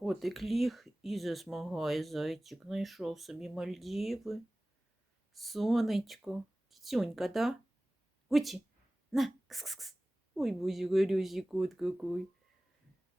Котик ліг і засмагає зайчик. Знайшов собі Мальдіви. Сонечко. Кицюнька, да? Гуті, на, кс-кс-кс. Ой, боже, горюсий кот какой.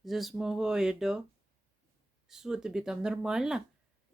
Засмагає, да? Що тобі там, нормально?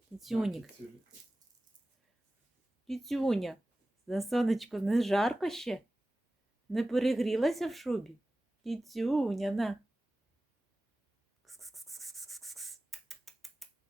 Кицюнік, Кицюня, на сонечко не жарко ще? Не перегрілася в шубі? Кицюня, на.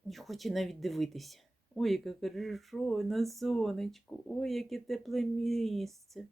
Не хоче навіть дивитися. Ой, яке хорошо на сонечку. Ой, яке тепле місце.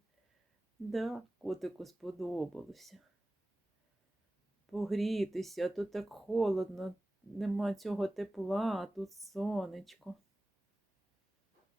Да, котику сподобалося. Погрітися, а тут так холодно, нема цього тепла, а тут сонечко.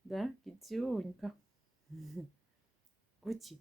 Да, кіцюнька? Куті.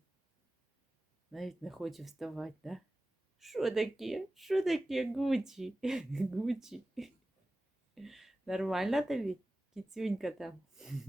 Навіть не хоче вставати, да? Що таке? Що таке Гучі? Гучі. Нормально тобі? Кіцюнька там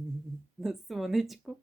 на сонечку.